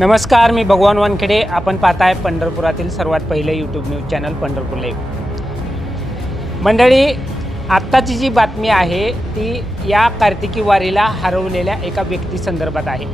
नमस्कार मी भगवान वानखेडे. आपण पाहताय पंढरपुरातील सर्वात पहिले YouTube news channel Pandharpur live मंडळी आत्ताची जी बातमी आहे ती या कार्तिकी वारीला हरवलेल्या एका व्यक्तीसंदर्भात आहे.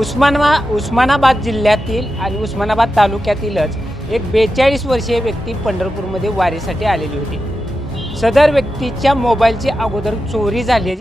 उस्मानमा उस्मानाबाद जिल्ह्यातील आणि उस्मानाबाद तालुक्यातीलच एक बेचाळीस वर्षीय व्यक्ती पंढरपूरमध्ये वारीसाठी आलेली होती. सदर व्यक्तीच्या मोबाईलची अगोदर चोरी झाली.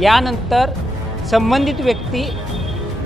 यानंतर संबंधित व्यक्ती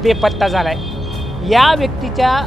बेपत्ता झाला आहे या व्यक्तीच्या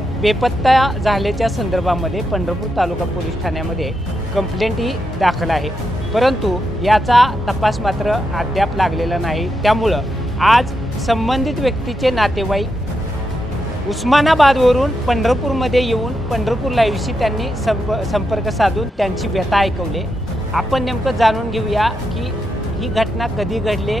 बेपत्ता झाल्याच्या संदर्भामध्ये पंढरपूर तालुका पोलीस ठाण्यामध्ये कंप्लेंटही दाखल आहे. परंतु याचा तपास मात्र अद्याप लागलेला नाही. त्यामुळं आज संबंधित व्यक्तीचे नातेवाईक उस्मानाबादवरून पंढरपूरमध्ये येऊन पंढरपूर लाईव्हशी त्यांनी संप संपर्क साधून त्यांची व्यथा ऐकवले. आपण नेमकं जाणून घेऊया की ही घटना कधी घडली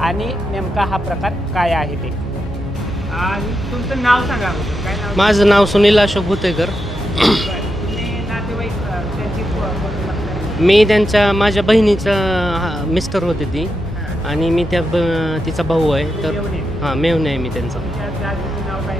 आणि नेमका हा प्रकार काय आहे ते. आणि तुमचं नाव सांगा अगोदर. काय नाव माझं नाव सुनील अशोक भुतेकर बरं. तुम्ही नातेवाईक अ, त्यांची को- कोण लागताय? मी त्यांच्या माझ्या बहिणीचा हा, मिस्टर होते ती हां. आणि मी त्या ब- तिचा भाऊ आहे तर. हां मेवणे आहे मी त्यांचा तुमच्या दादीचं नाव काय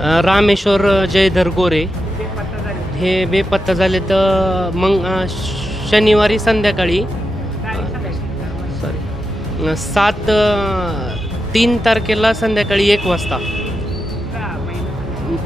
अं, रामेश्वर जयधर गोरे ते पत्ता झाले हे बेपत्ता झाले तर मग अं, श- शनिवारी संध्याकाळी तारीख सांगायची सॉरी सात अं, तीन तारखेला संध्याकाळी एक वाजता.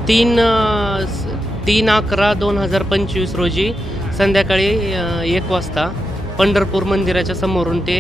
तीन तीन अकरा दोन हजार पंचवीस रोजी संध्याकाळी एक वाजता पंढरपूर मंदिराच्या समोरून ते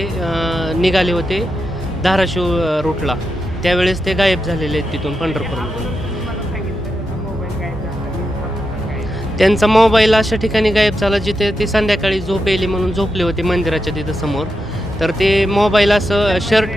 निघाले होते धाराशिव रूटला त्यावेळेस ते गायब झालेले आहेत तिथून पंढरपूरमधून. त्यांचा मोबाईल अशा ठिकाणी गायब झाला जिथे ते संध्याकाळी झोप येली म्हणून झोपले होते मंदिराच्या तिथं समोर. तर ते मोबाईल असं शर्ट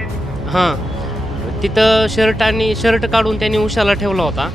हां तिथं शर्ट आणि शर्ट काढून त्यांनी उशाला ठेवला होता.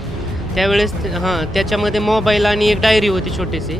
त्यावेळेस हां त्याच्यामध्ये मोबाईल आणि एक डायरी होती छोटीशी.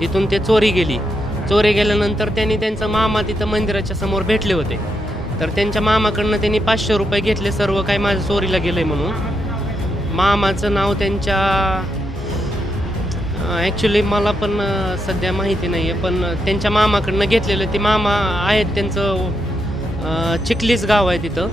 तिथून ते चोरी गेली. चोरी गेल्यानंतर त्यांनी त्यांचा मामा तिथं मंदिराच्या समोर भेटले होते. तर त्यांच्या मामाकडनं त्यांनी पाचशे रुपये घेतले सर्व काही माझं चोरीला गेलं आहे म्हणून. मामाचं नाव त्यांच्या ॲक्च्युली मला पण सध्या माहिती नाही आहे पण त्यांच्या मामाकडनं घेतलेलं ते मामा आहेत त्यांचं चिखलीच गाव आहे तिथं.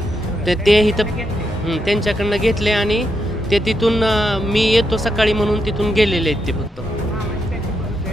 तर ते इथं त्यांच्याकडनं घेतले आणि ते तिथून मी येतो सकाळी म्हणून तिथून गेलेले आहेत ते फक्त.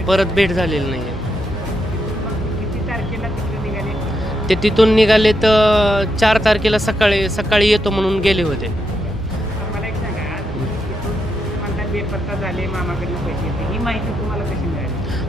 परत भेट झालेली नाही ते तिथून निघाले तर चार तारखेला सकाळी सकाळी येतो म्हणून गेले होते.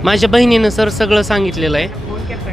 माझ्या बहिणीनं सर सगळं सांगितलेलं आहे.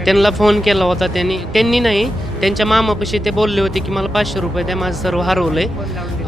त्यांना फोन केला होता त्यांनी त्यांनी नाही त्यांच्या मामापाशी ते बोलले होते की मला पाचशे रुपये द्या माझं सर्व हरवलं आहे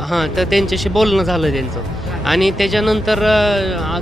हां तर त्यांच्याशी बोलणं झालं त्यांचं. आणि त्याच्यानंतर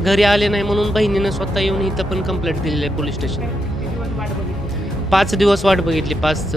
घरी आले नाही म्हणून बहिणीनं स्वतः येऊन इथं पण कंप्लेंट दिलेली आहे पोलीस स्टेशन पाच दिवस वाट बघितली पाच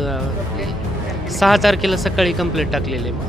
सहा तारखेला सकाळी कंप्लेंट टाकलेली आहे.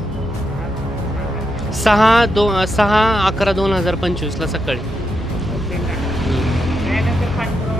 सहा दो सहा अकरा दोन हजार पंचवीसला सकाळी. त्यानंतर पाठपुरावा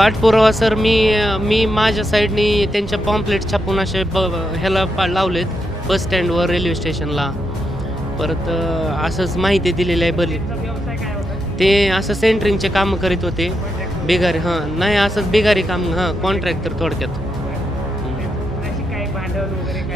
पाठपुरावा सर मी मी माझ्या साईडनी त्यांच्या पॉम्पलेट छापून असे ब ह्याला पा लावलेत बस स्टँडवर रेल्वे स्टेशनला परत असंच माहिती दिलेली आहे बरी ते असं सेंटरिंगचे कामं करीत होते. बिगारी हां नाही असंच बिगारी काम हां कॉन्ट्रॅक्टर थोडक्यात.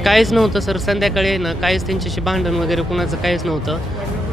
काहीच नव्हतं सर संध्याकाळी ना काहीच त्यांच्याशी भांडण वगैरे कुणाचं काहीच नव्हतं.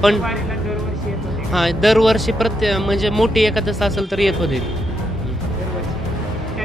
पण- हां दरवर्षी प्रत्ये म्हणजे मोठी एखादं असेल तर येत होते.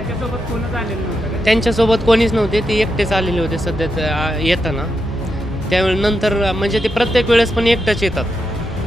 त्यांच्यासोबत कोणच आलेलं नव्हतं का? त्यांच्यासोबत कोणीच नव्हते ते एकटेच आलेले होते सध्या ते, आ, येताना. त्यावेळी नंतर म्हणजे ते प्रत्येक वेळेस पण एकटंच येतात.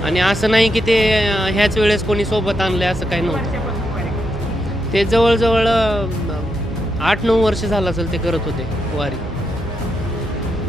आणि असं नाही की ते अ, ह्याच वेळेस कोणी सोबत आणलं असं काही नव्हतं. वर्षापासून. ते जवळजवळ अ, आठ नऊ वर्ष झालं असेल ते करत होते वारी.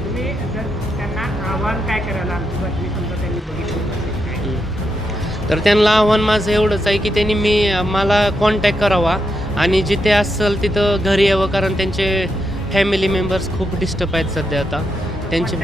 तुम्ही जर त्यांना आव्हान काय करायला आमची बातमी समजा त्यांनी बघितली नसेल काय? तर त्यांना आव्हान माझं एवढंच आहे की त्यांनी मी मला कॉन्टॅक्ट करावा. आणि जिथे असेल तिथं घरी यावं कारण त्यांचे फॅमिली मेंबर्स खूप डिस्टर्ब आहेत सध्या आता. त्यांचे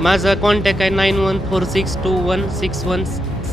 माझा कॉन्टॅक्ट आहे nine one four six two one six one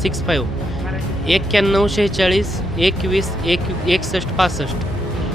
six five एक्क्याण्णव शेहेचाळीस एकवीस एक एकसष्ट पासष्ट.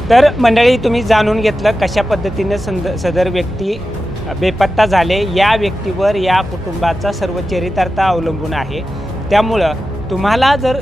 तर मंडळी तुम्ही जाणून घेतलं कशा पद्धतीने संद सदर व्यक्ती बेपत्ता झाले. या व्यक्तीवर या कुटुंबाचा सर्व चरितार्थ अवलंबून आहे. त्यामुळं तुम्हाला जर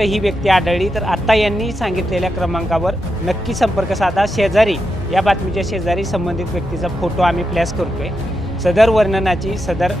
कुठं ही व्यक्ती आढळली तर आत्ता यांनी सांगितलेल्या क्रमांकावर नक्की संपर्क साधा. शेजारी या बातमीच्या शेजारी संबंधित व्यक्तीचा फोटो आम्ही फ्लॅश करतोय. सदर वर्णनाची सदर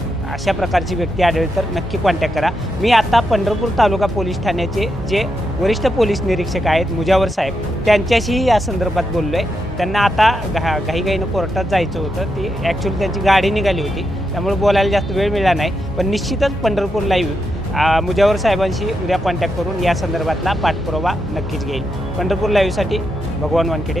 अशा प्रकारची व्यक्ती आढळली तर नक्की कॉन्टॅक्ट करा. मी आता पंढरपूर तालुका पोलीस ठाण्याचे जे वरिष्ठ पोलीस निरीक्षक आहेत मुजावर साहेब त्यांच्याशीही या संदर्भात बोललो आहे त्यांना आता घा घाईघाईनं कोर्टात जायचं होतं. ती ॲक्च्युली त्यांची गाडी निघाली होती. त्यामुळे बोलायला जास्त वेळ मिळाला नाही. पण निश्चितच पंढरपूर लाईव्ह मुजावर साहेबांशी उद्या कॉन्टॅक्ट करून या संदर्भातला पाठपुरावा नक्कीच घेईल. पंढरपूर लाईव्हसाठी भगवान वानखेडे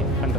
पंढरपूर.